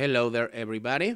Hello there, everybody.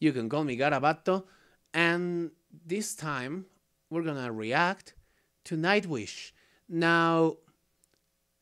You can call me Garabato, and this time we're gonna react to Nightwish. Now,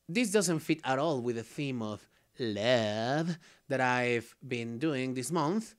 this doesn't fit at all with the theme of love that I've been doing this month.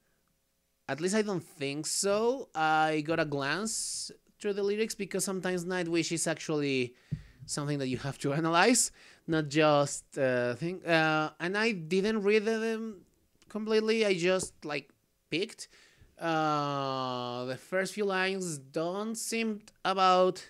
At least I don't think so. I got a glance through the lyrics because sometimes Nightwish is actually something that you have to analyze, not just uh, think. Uh, and I didn't read them completely. I just like picked. Uh, the first few lines don't seem about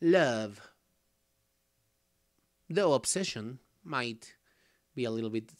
love, though obsession might be a little bit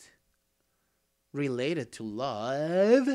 related to love.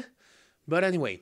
But anyway,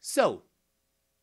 so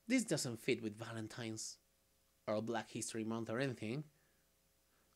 this doesn't fit with Valentine's or Black History Month or anything.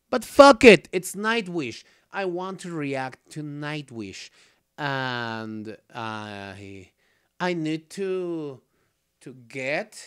But fuck it, it's Nightwish. I want to react to Nightwish, and I I need to to get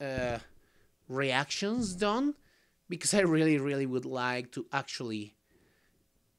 uh, reactions done because I really really would like to actually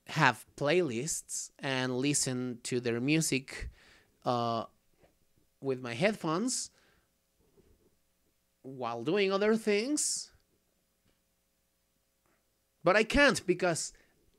have playlists and listen to their music uh, with my headphones while doing other things. But I can't because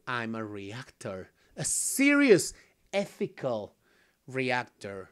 I'm a reactor, a serious, ethical reactor.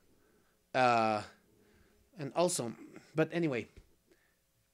Uh, and also, but anyway,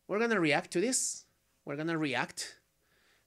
we're gonna react to this. We're gonna react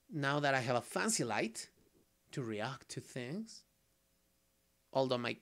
now that I have a fancy light to react to things. Although my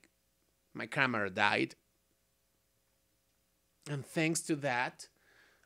my camera died. And thanks to that,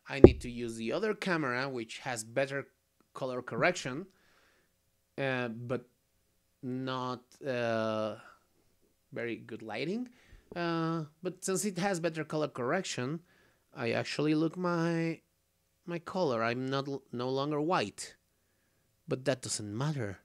I need to use the other camera, which has better color correction, uh, but not uh, very good lighting. Uh, but since it has better color correction, I actually look my my color. I'm not no longer white, but that doesn't matter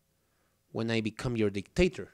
when I become your dictator.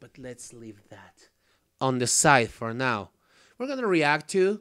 But let's leave that on the side for now. We're gonna react to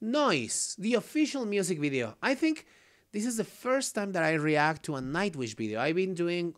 Noise, the official music video. I think this is the first time that I react to a Nightwish video. I've been doing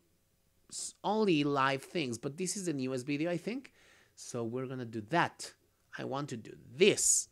only live things, but this is the newest video, I think. So we're gonna do that. I want to do this.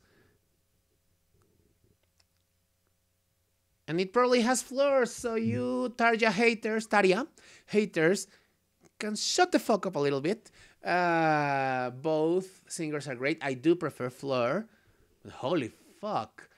And it probably has floors, so you Tarja haters, Tarja haters, can shut the fuck up a little bit. Uh, both singers are great. I do prefer Floor. Holy fuck.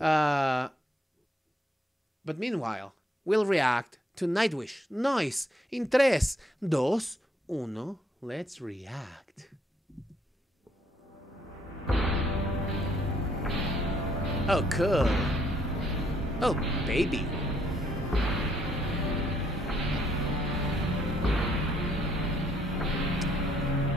Uh, but meanwhile, we'll react to Nightwish. Noise. In tres, dos, uno. Let's react. Oh, cool. Oh, baby.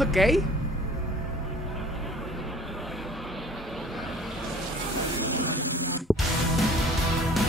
Okay.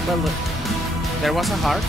Well, look. There was a heart.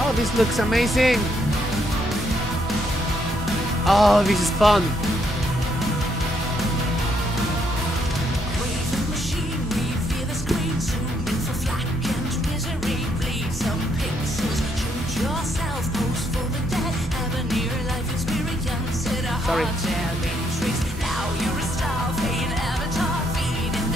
Oh, this looks amazing. Oh, this is fun.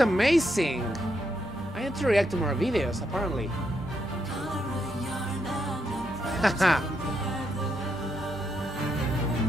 Amazing! I need to react to more videos, apparently. Haha!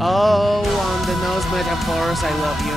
oh, on the nose metaphors, I love you.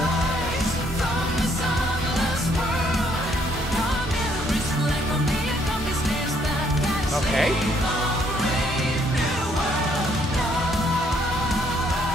Okay.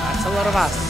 That's a lot of us.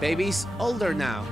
baby's older now.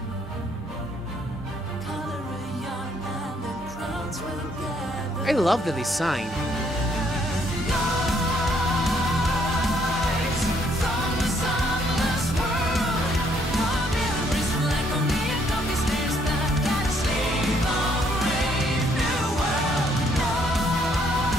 I love the design.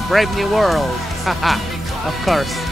Brave New World. Haha, of course.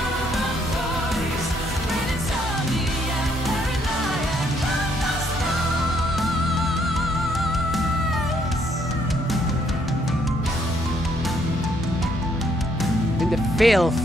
The filth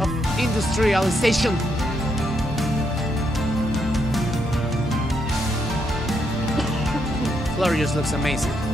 of industrialization. Florius looks amazing.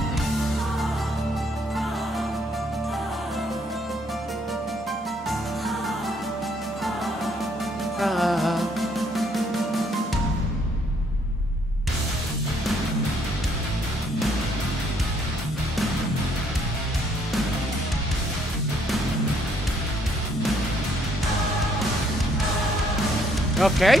Okay.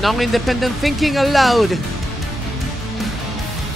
Non-independent thinking allowed.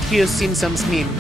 Cue Simpsons meme.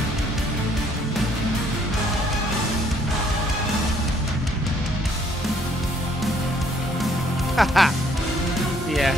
Haha. yeah.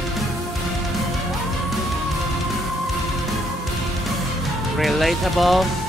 Relatable.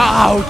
Ouch!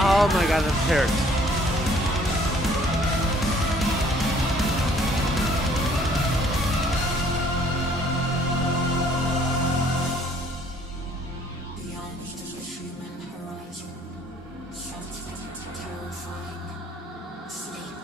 Oh my god, that hurts.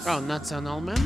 Oh, nuts and almond?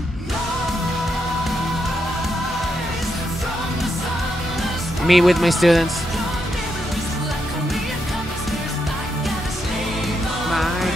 Me with my students.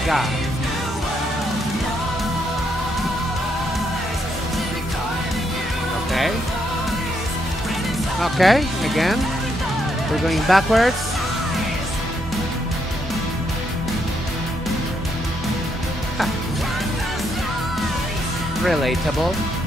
God. Okay. Okay, again. We're going backwards. Relatable.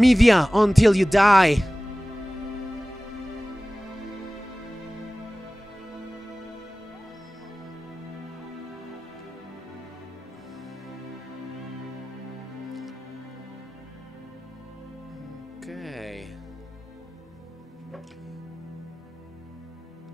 Media until you die. Okay.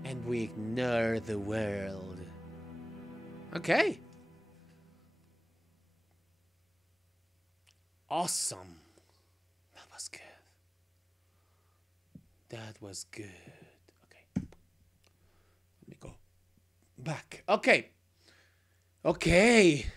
And we ignore the world. Okay. Awesome. That was good. That was good. Okay. Let me go back. Okay. Okay.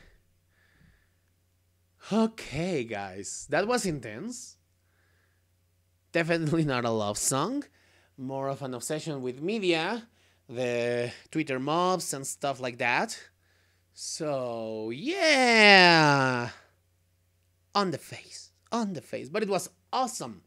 Okay, guys. That was intense. Definitely not a love song. More of an obsession with media, the Twitter mobs and stuff like that. So, yeah. On the face. On the face. But it was awesome.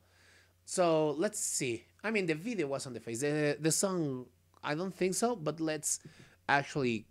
So, let's see. I mean, the video was on the face. The, the song, I don't think so, but let's actually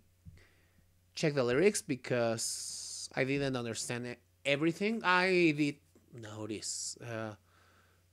check the lyrics because I didn't understand everything. I did notice. Uh,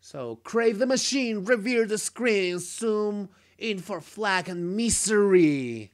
so, crave the machine, revere the screen, zoom in for flag and misery.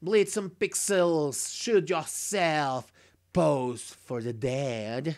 Bleed some pixels, shoot yourself, pose for the dead.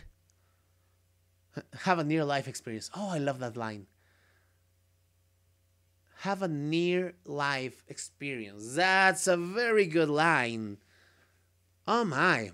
Have a near life experience. Oh, I love that line. Have a near life experience. That's a very good line. Oh my.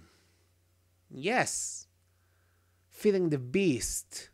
Yes. Feeding the beast.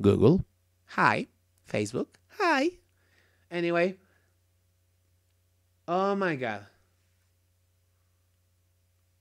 Google. Hi. Facebook. Hi. Anyway, Oh my god.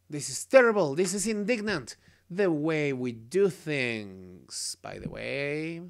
This is terrible. This is indignant. The way we do things. By the way,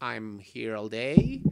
I'm here all day.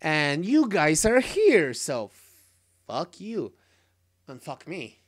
And you guys are here. So fuck you. And fuck me.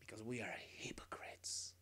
Because we are hypocrites.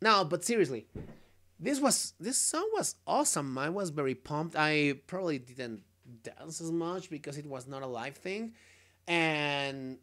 No, but seriously. This was this song was awesome. I was very pumped. I probably didn't dance as much because it was not a live thing. And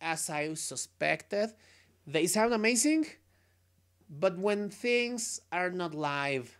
as I suspected, they sound amazing, but when things are not live,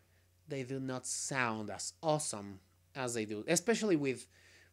they do not sound as awesome as they do, especially with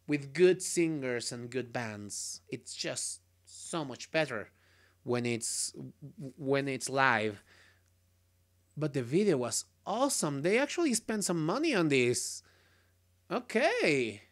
with good singers and good bands. It's just so much better when it's when it's live. But the video was awesome. They actually spent some money on this. Okay.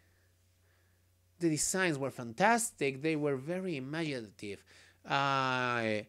The designs were fantastic. They were very imaginative. Uh,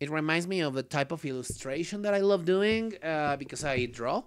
it reminds me of the type of illustration that I love doing uh, because I draw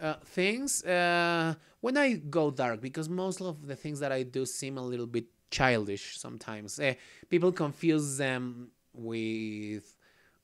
uh, things uh, when I go dark because most of the things that I do seem a little bit childish sometimes. Uh, people confuse them with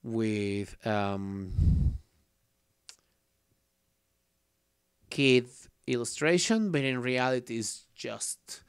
with um, kid illustration, but in reality, it's just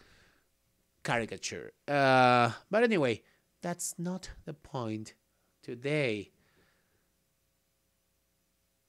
caricature. Uh, but anyway, that's not the point today.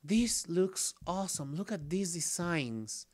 This looks awesome. Look at these designs.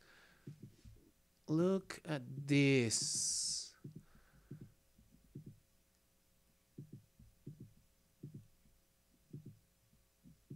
Look at this.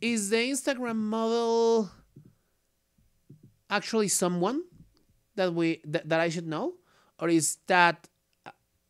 Is the Instagram model actually someone that we that, that I should know, or is that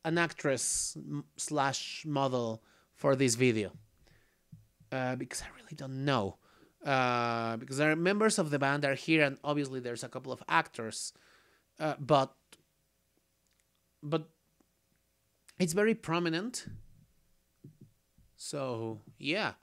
an actress slash model for this video? Uh, because I really don't know. Uh, because there are members of the band are here, and obviously there's a couple of actors, uh, but but it's very prominent. So yeah,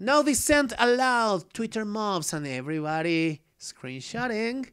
no dissent allowed. Twitter mobs and everybody screenshotting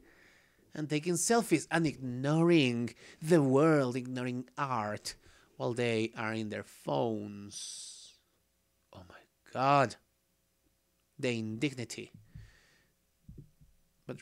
and taking selfies and ignoring the world, ignoring art while they are in their phones. God. The indignity. But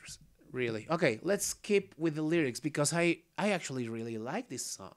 really. Okay, let's keep with the lyrics because I, I actually really like this song.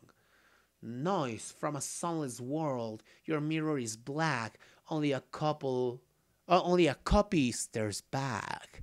Noise from a sunless world. Your mirror is black. Only a couple, uh, only a copy stares back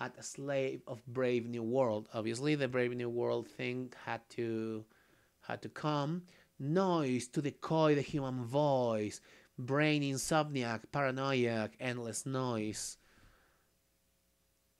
at a slave of Brave New World. Obviously, the Brave New World thing had to had to come. Noise to decoy the human voice. Brain insomniac, paranoiac, endless noise.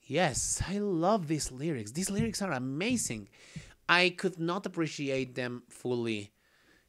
Yes, I love these lyrics. These lyrics are amazing. I could not appreciate them fully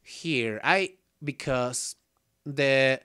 here. I because the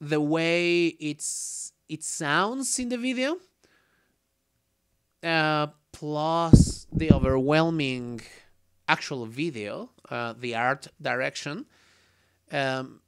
the way it's it sounds in the video uh, plus the overwhelming actual video, uh, the art direction, um,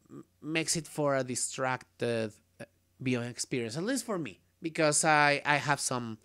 makes it for a distracted uh, viewing experience, at least for me, because I, I have some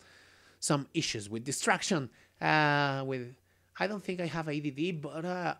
some issues with distraction. Uh, with I don't think I have ADD, but uh,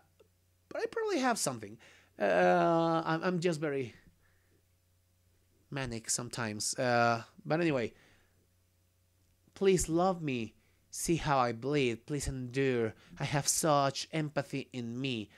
but I probably have something. Uh, I'm, I'm just very manic sometimes. Uh, but anyway, Please love me. See how I bleed. Please endure. I have such empathy in me.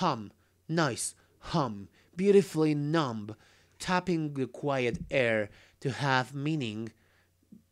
Hum. Nice. Hum. Beautifully numb. Tapping the quiet air to have meaning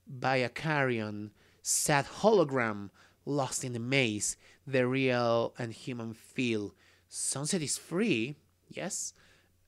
by a carrion. Sad hologram. Lost in the maze. The real and human feel. Sunset is free. Yes.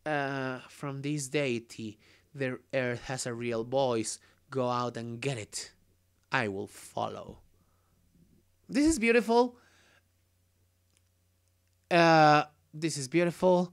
Uh, from this deity. The earth has a real voice. Go out and get it. I will follow. This is beautiful. Uh, this is beautiful.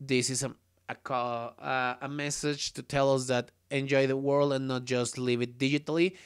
This is a, a, call, uh, a message to tell us that enjoy the world and not just live it digitally.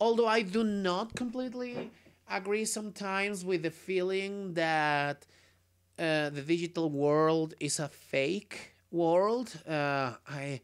Although I do not completely agree sometimes with the feeling that uh, the digital world is a fake world. Uh, I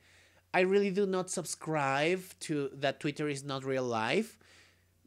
I really do not subscribe to that Twitter is not real life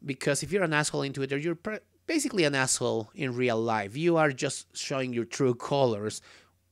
because if you're an asshole in Twitter, you're basically an asshole in real life. You are just showing your true colors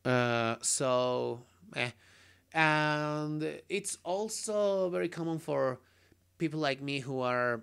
Uh, so, eh. and it's also very common for people like me who are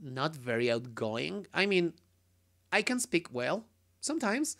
not very outgoing. I mean, I can speak well sometimes.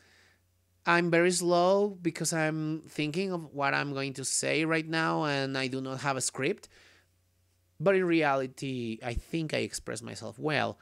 I'm very slow because I'm thinking of what I'm going to say right now and I do not have a script. But in reality, I think I express myself well.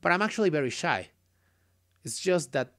But I'm actually very shy. It's just that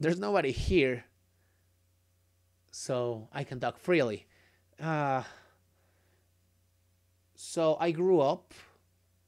there's nobody here, so I can talk freely. Uh, so I grew up,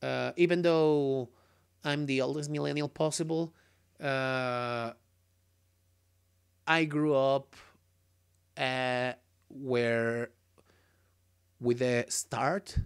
uh, even though I'm the oldest millennial possible. Uh, I grew up uh, where, with the start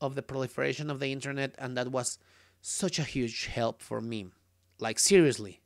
of the proliferation of the internet, and that was such a huge help for me. Like, seriously.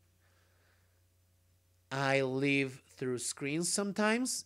I live through screens sometimes.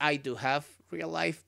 I do have real life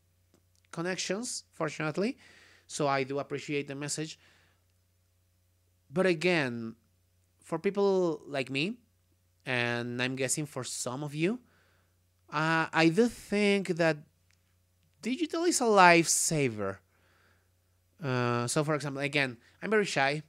connections, fortunately, so I do appreciate the message. But again, for people like me, and I'm guessing for some of you, uh, I do think that digital is a lifesaver. Uh, so, for example, again, I'm very shy.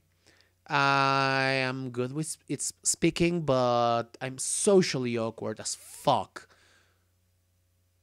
I am good with it's speaking, but I'm socially awkward as fuck.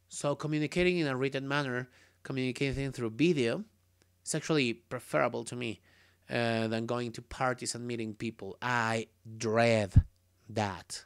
So communicating in a written manner, communicating through video, is actually preferable to me uh, than going to parties and meeting people. I dread that.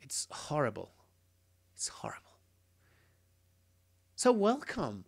It's horrible. It's horrible. So welcome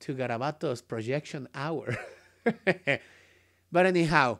to Garabato's projection hour. but anyhow,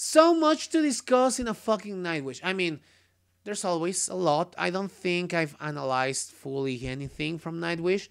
so much to discuss in a fucking Nightwish. I mean, there's always a lot. I don't think I've analyzed fully anything from Nightwish,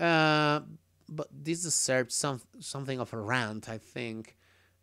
uh, but this deserves some something of a rant. I think.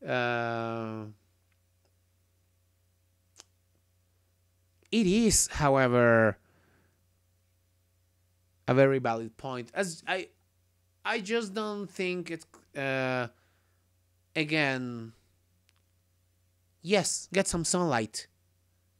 Uh, it is, however, a very valid point. As I, I just don't think it. Uh, again yes, get some sunlight.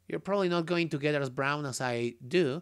You're probably not going to get as brown as I do.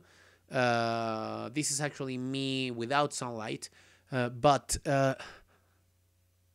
Uh, this is actually me without sunlight, uh, but uh,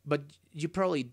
but you probably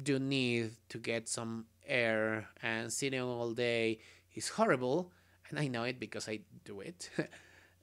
do need to get some air. And sitting all day is horrible, and I know it because I do it.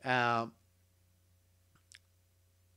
Uh,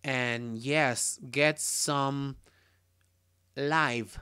and yes, get some live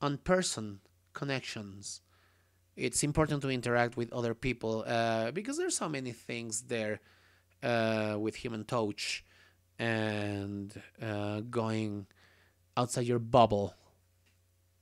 on person connections. It's important to interact with other people uh, because there's so many things there uh, with human touch and uh, going outside your bubble.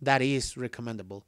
That is recommendable.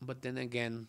But then again,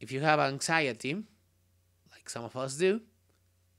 if you have anxiety, like some of us do,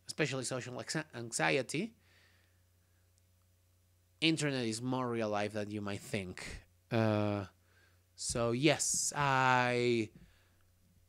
especially social anxiety, internet is more real life than you might think. Uh, so yes, I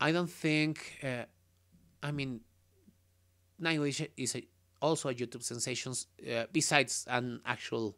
I don't think. Uh, I mean, Nightwish is a, also a YouTube sensation uh, besides an actual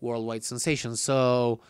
worldwide sensation. So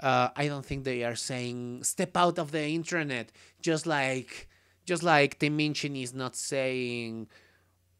uh, I don't think they are saying step out of the internet, just like just like Tim Minchin is not saying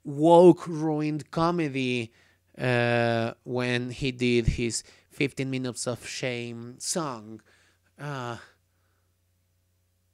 woke ruined comedy uh, when he did his 15 minutes of shame song. Uh,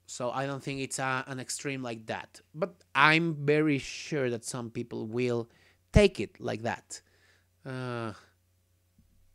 so I don't think it's a, an extreme like that. But I'm very sure that some people will take it like that. Uh,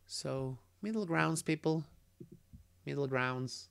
so middle grounds, people, middle grounds.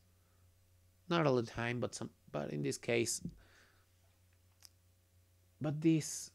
Not all the time, but some. But in this case, but these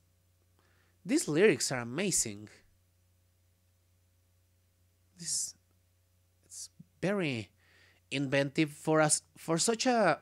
these lyrics are amazing this it's very inventive for us for such a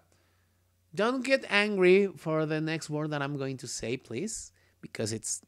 don't get angry for the next word that I'm going to say, please, because it's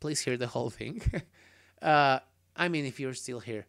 please hear the whole thing. uh, I mean, if you're still here,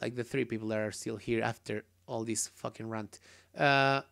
like the three people that are still here after all this fucking rant. Uh,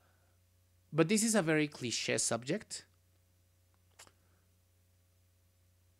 but this is a very cliche subject.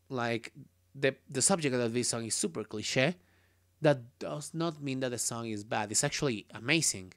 Like the the subject of this song is super cliche that does not mean that the song is bad. It's actually amazing.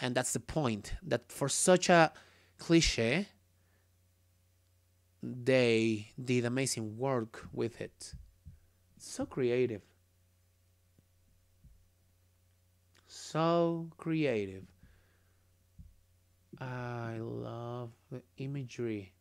And that's the point that for such a cliche, they did amazing work with it. So creative. So creative. I love the imagery.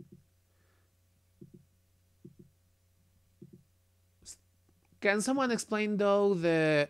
Can someone explain though the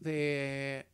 the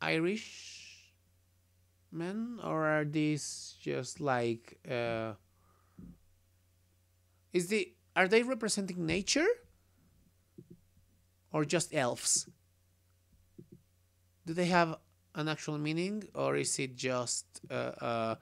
Irish men or are these just like uh is the are they representing nature or just elves? Do they have an actual meaning or is it just uh, uh,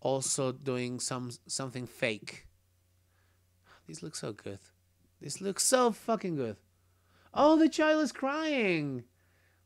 also doing some something fake? This looks so good. This looks so fucking good. Oh, the child is crying.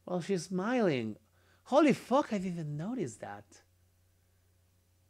Well, she's smiling. Holy fuck, I didn't notice that.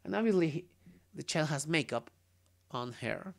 And obviously, the child has makeup on her.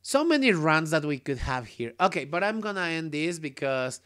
So many runs that we could have here. Okay, but I'm gonna end this because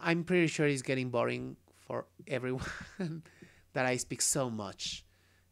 I'm pretty sure it's getting boring for everyone that I speak so much.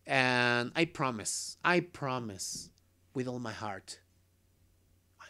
And I promise, I promise with all my heart,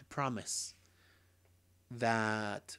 promise that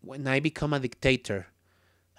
when I become a dictator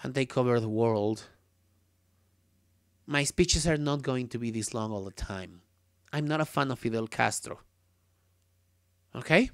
and take over the world, my speeches are not going to be this long all the time. I'm not a fan of Fidel Castro. Okay?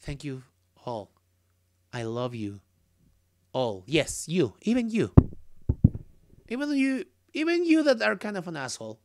Thank you all. I love you all. Yes, you, even you. Even you, even you that are kind of an asshole.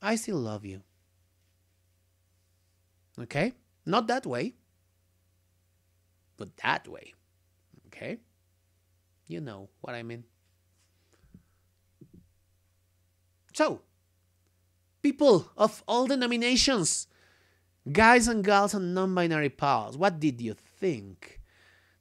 I still love you. Okay? Not that way, but that way. Okay? You know what I mean. So, people of all denominations, guys and girls and non binary pals, what did you think?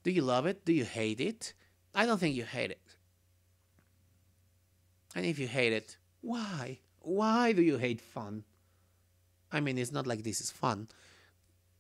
Do you love it? Do you hate it? I don't think you hate it. And if you hate it, why? Why do you hate fun? I mean, it's not like this is fun.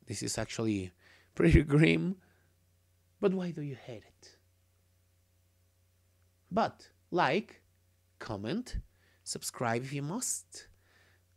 This is actually pretty grim. But why do you hate it? But like, comment, subscribe if you must.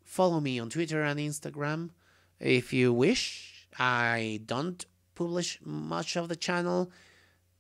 Follow me on Twitter and Instagram if you wish. I don't publish much of the channel.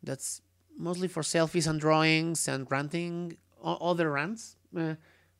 That's mostly for selfies and drawings and ranting, other rants. Uh,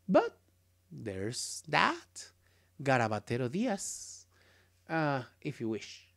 but there's that. Garabatero Diaz, uh, if you wish.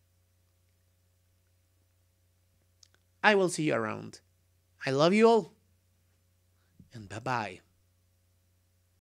I will see you around. I love you all, and bye bye.